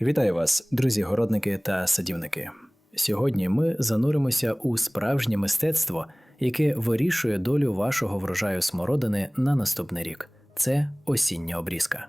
Вітаю вас, друзі городники та садівники. Сьогодні ми зануримося у справжнє мистецтво, яке вирішує долю вашого врожаю смородини на наступний рік. Це осіння обрізка.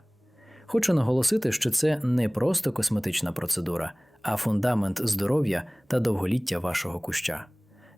Хочу наголосити, що це не просто косметична процедура, а фундамент здоров'я та довголіття вашого куща.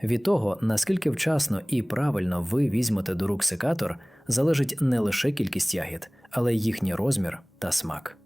Від того, наскільки вчасно і правильно ви візьмете до рук секатор, залежить не лише кількість ягід, але й їхній розмір та смак.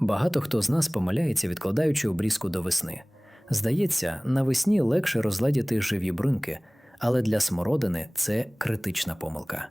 Багато хто з нас помиляється, відкладаючи обрізку до весни. Здається, навесні легше розладіти живі бруньки, але для смородини це критична помилка.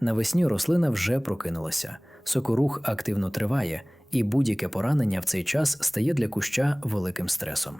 Навесні рослина вже прокинулася, сокорух активно триває, і будь-яке поранення в цей час стає для куща великим стресом.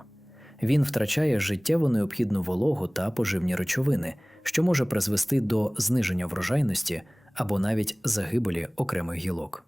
Він втрачає життєво необхідну вологу та поживні речовини, що може призвести до зниження врожайності або навіть загибелі окремих гілок.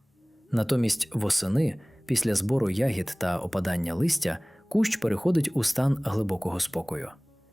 Натомість восени, після збору ягід та опадання листя, кущ переходить у стан глибокого спокою.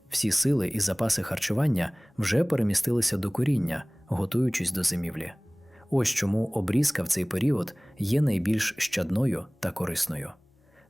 Всі сили і запаси харчування вже перемістилися до коріння, готуючись до зимівлі. Ось чому обрізка в цей період є найбільш щадною та корисною.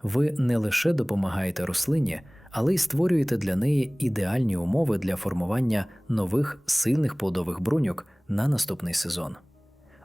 Ви не лише допомагаєте рослині, але й створюєте для неї ідеальні умови для формування нових сильних плодових бруньок на наступний сезон.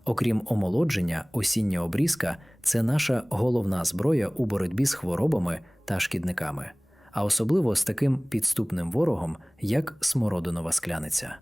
Окрім омолодження, осіння обрізка це наша головна зброя у боротьбі з хворобами та шкідниками, а особливо з таким підступним ворогом, як смородинова скляниця.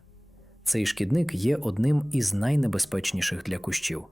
Цей шкідник є одним із найнебезпечніших для кущів.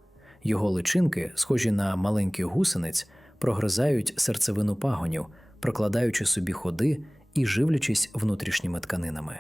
Його личинки, схожі на маленьких гусениць, прогризають серцевину пагонів, прокладаючи собі ходи і живлячись внутрішніми тканинами.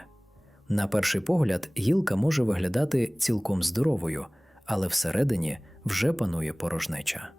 На перший погляд, гілка може виглядати цілком здоровою, але всередині вже панує порожнеча.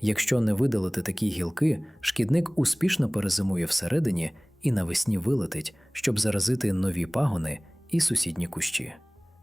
Якщо не видалити такі гілки, шкідник успішно перезимує всередині і навесні вилетить, щоб заразити нові пагони і сусідні кущі.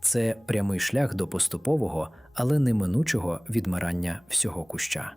Це прямий шлях до поступового, але неминучого відмирання всього куща.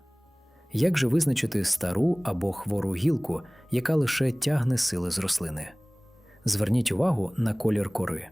Як же визначити стару або хвору гілку, яка лише тягне сили з рослини? Зверніть увагу на колір кори.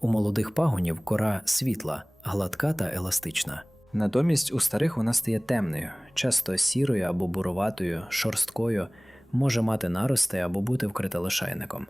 У молодих пагонів кора світла, гладка та еластична. Натомість у старих вона стає темною, часто сірою або буроватою, шорсткою, може мати нарости або бути вкрита лишайником.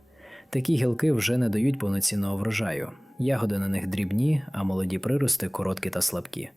Такі гілки вже не дають повноцінного врожаю. Ягоди на них дрібні, а молоді прирости короткі та слабкі.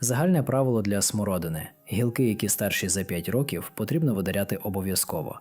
Загальне правило для смородини: гілки, які старші за 5 років, потрібно видаляти обов'язково.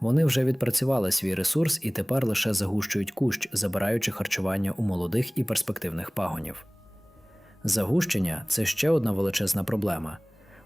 Вони вже відпрацювали свій ресурс і тепер лише загущують кущ, забираючи харчування у молодих і перспективних пагонів. Загущення це ще одна величезна проблема.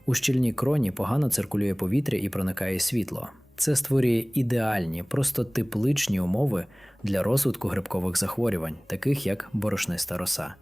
У щільній кроні погано циркулює повітря і проникає світло. Це створює ідеальні, просто тепличні умови для розвитку грибкових захворювань, таких як борошниста роса.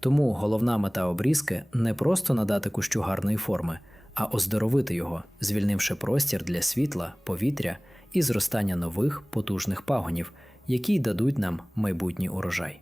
Тому головна мета обрізки не просто надати кущу гарної форми, а оздоровити його, звільнивши простір для світла, повітря і зростання нових потужних пагонів, які дадуть нам майбутній урожай.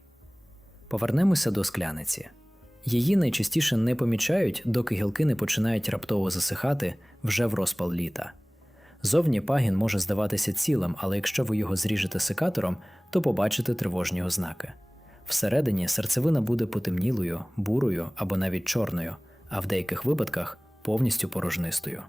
Повернемося до скляниці. Її найчастіше не помічають, доки гілки не починають раптово засихати вже в розпал літа. Зовні пагін може здаватися цілим, але якщо ви його зріжете секатором, то побачите тривожні ознаки. Всередині серцевина буде потемнілою, бурою або навіть чорною, а в деяких випадках повністю порожнистою.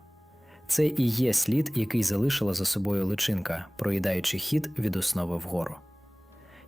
Це і є слід, який залишила за собою личинка, проїдаючи хід від основи вгору.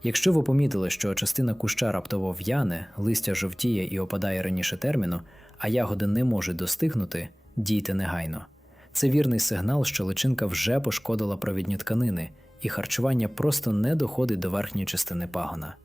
Якщо ви помітили, що частина куща раптово в'яне, листя жовтіє і опадає раніше терміну, а ягоди не можуть достигнути, дійте негайно. Це вірний сигнал, що личинка вже пошкодила провідні тканини, і харчування просто не доходить до верхньої частини пагона.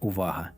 Увага!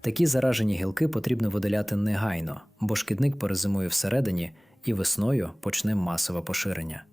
Такі заражені гілки потрібно видаляти негайно, бо шкідник перезимує всередині і весною почне масове поширення.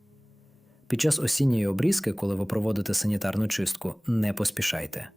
Під час осінньої обрізки, коли ви проводите санітарну чистку, не поспішайте.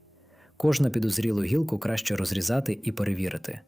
Кожну підозрілу гілку краще розрізати і перевірити.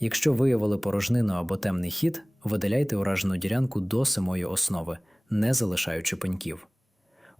Якщо виявили порожнину або темний хід, видаляйте уражену ділянку до самої основи, не залишаючи пеньків.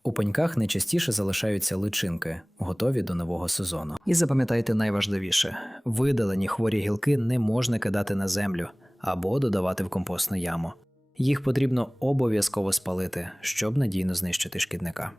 У пеньках найчастіше залишаються личинки, готові до нового сезону. І запам'ятайте найважливіше: видалені хворі гілки не можна кидати на землю або додавати в компостну яму. Їх потрібно обов'язково спалити, щоб надійно знищити шкідника.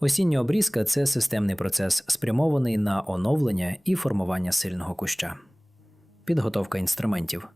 Осіння обрізка це системний процес, спрямований на оновлення і формування сильного куща. Підготовка інструментів.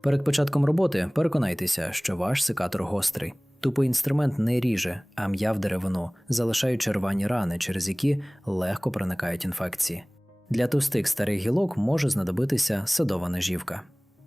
Перед початком роботи переконайтеся, що ваш секатор гострий, Тупий інструмент не ріже, а м'яв деревину, залишаючи рвані рани, через які легко проникають інфекції. Для товстих старих гілок може знадобитися садова ножівка.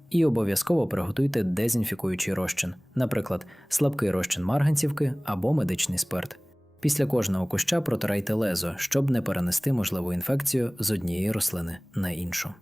І обов'язково приготуйте дезінфікуючий розчин, наприклад, слабкий розчин марганцівки або медичний спирт. Після кожного куща протирайте лезо, щоб не перенести можливу інфекцію з однієї рослини на іншу.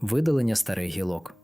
Видалення старих гілок.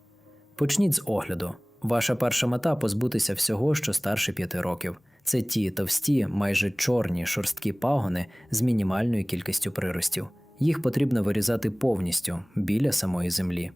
Почніть з огляду. Ваша перша мета позбутися всього, що старше 5 років. Це ті товсті, майже чорні шорсткі пагони з мінімальною кількістю приростів. Їх потрібно вирізати повністю біля самої землі.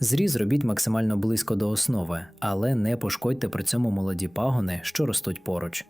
Зріз робіть максимально близько до основи, але не пошкодьте при цьому молоді пагони, що ростуть поруч.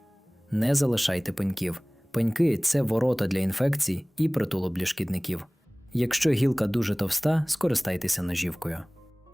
Не залишайте пеньків. Пеньки це ворота для інфекцій і притулок для шкідників. Якщо гілка дуже товста, скористайтеся ножівкою.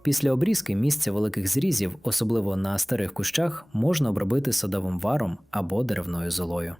Після обрізки місця великих зрізів, особливо на старих кущах, можна обробити садовим варом або деревною золою.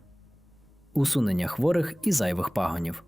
Усунення хворих і зайвих пагонів.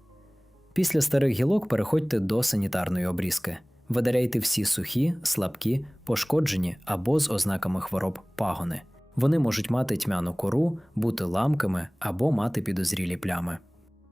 Після старих гілок переходьте до санітарної обрізки. Видаляйте всі сухі, слабкі, пошкоджені або з ознаками хвороб пагони. Вони можуть мати тьмяну кору, бути ламкими або мати підозрілі плями.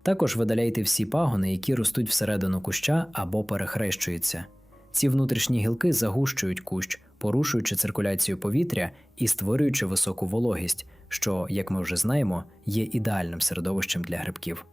Також видаляйте всі пагони, які ростуть всередину куща або перехрещуються. Ці внутрішні гілки загущують кущ, порушуючи циркуляцію повітря і створюючи високу вологість, що, як ми вже знаємо, є ідеальним середовищем для грибків.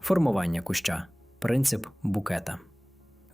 Формування куща принцип букета.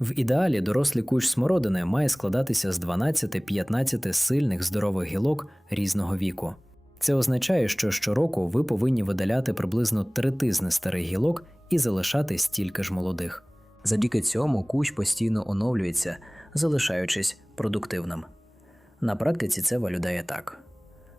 В ідеалі дорослий кущ смородини має складатися з 12-15 сильних здорових гілок різного віку. Це означає, що щороку ви повинні видаляти приблизно третизни старих гілок і залишати стільки ж молодих. Завдяки цьому кущ постійно оновлюється, залишаючись продуктивним. На практиці це виглядає так: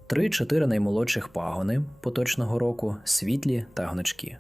3-4 наймолодших пагони поточного року, світлі та гнучкі,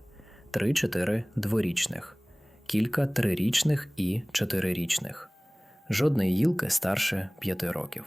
3-4 дворічних, кілька трирічних і чотирирічних, жодної гілки старше 5 років.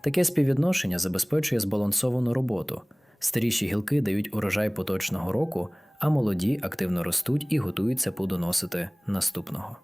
Таке співвідношення забезпечує збалансовану роботу. Старіші гілки дають урожай поточного року, а молоді активно ростуть і готуються плодоносити наступного.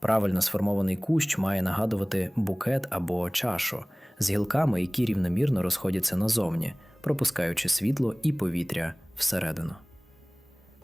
Правильно сформований кущ має нагадувати букет або чашу з гілками, які рівномірно розходяться назовні, пропускаючи світло і повітря всередину.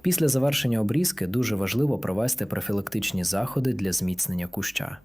Після завершення обрізки дуже важливо провести профілактичні заходи для зміцнення куща,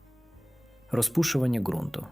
розпушування ґрунту.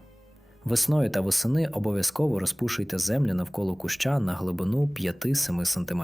Весною та восени обов'язково розпушуйте землю навколо куща на глибину 5-7 см.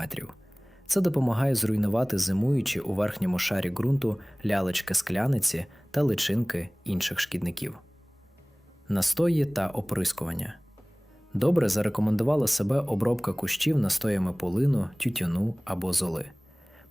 Це допомагає зруйнувати зимуючі у верхньому шарі ґрунту лялечки скляниці та личинки інших шкідників. Настої та оприскування. Добре зарекомендувала себе обробка кущів настоями полину, тютюну або золи.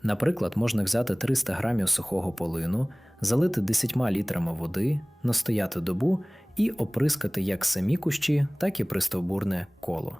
Наприклад, можна взяти 300 грамів сухого полину, залити 10 літрами води, настояти добу і оприскати як самі кущі, так і пристовбурне коло.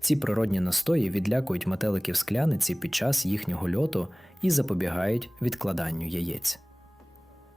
Ці природні настої відлякують метеликів скляниці під час їхнього льоту і запобігають відкладанню яєць.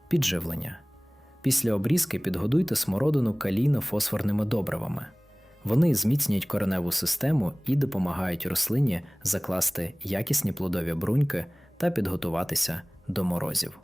Підживлення. Після обрізки підгодуйте смородину калійно-фосфорними добривами. Вони зміцнюють кореневу систему і допомагають рослині закласти якісні плодові бруньки та підготуватися до морозів.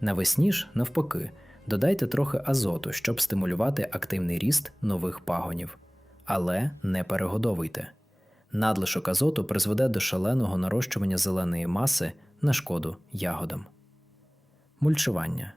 Навесні ж, навпаки, додайте трохи азоту, щоб стимулювати активний ріст нових пагонів. Але не перегодовуйте. Надлишок азоту призведе до шаленого нарощування зеленої маси на шкоду ягодам. Мульчування.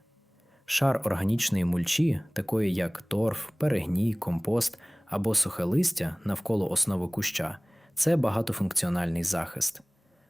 Шар органічної мульчі, такої як торф, перегній, компост або сухе листя навколо основи куща, це багатофункціональний захист.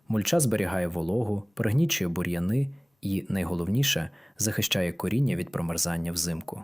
Мульча зберігає вологу, пригнічує бур'яни і, найголовніше, захищає коріння від промерзання взимку.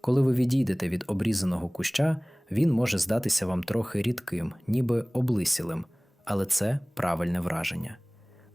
Коли ви відійдете від обрізаного куща, він може здатися вам трохи рідким, ніби облисілим, але це правильне враження.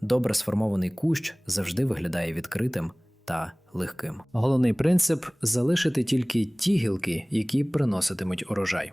Добре сформований кущ завжди виглядає відкритим та легким. Головний принцип залишити тільки ті гілки, які приноситимуть урожай.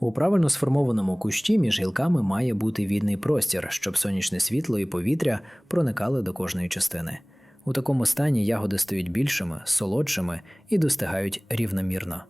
У правильно сформованому кущі між гілками має бути вільний простір, щоб сонячне світло і повітря проникали до кожної частини. У такому стані ягоди стають більшими, солодшими і достигають рівномірно.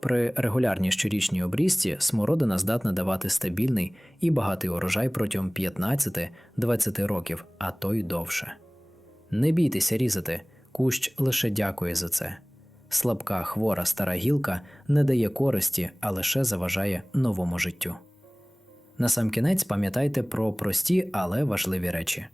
При регулярній щорічній обрізці смородина здатна давати стабільний і багатий урожай протягом 15-20 років, а то й довше. Не бійтеся різати, кущ лише дякує за це. Слабка, хвора стара гілка не дає користі, а лише заважає новому життю. Насамкінець пам'ятайте про прості, але важливі речі.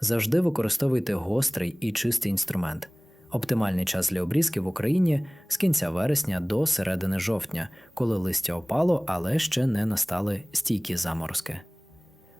Завжди використовуйте гострий і чистий інструмент. Оптимальний час для обрізки в Україні з кінця вересня до середини жовтня, коли листя опало, але ще не настали стійкі заморозки.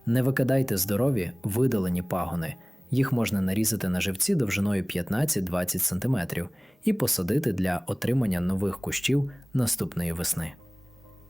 Не викидайте здорові видалені пагони. Їх можна нарізати на живці довжиною 15-20 см і посадити для отримання нових кущів наступної весни.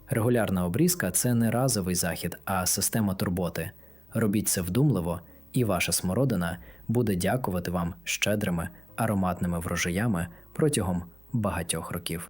Регулярна обрізка це не разовий захід, а система турботи. Робіть це вдумливо, і ваша смородина буде дякувати вам щедрими ароматними врожаями протягом багатьох років.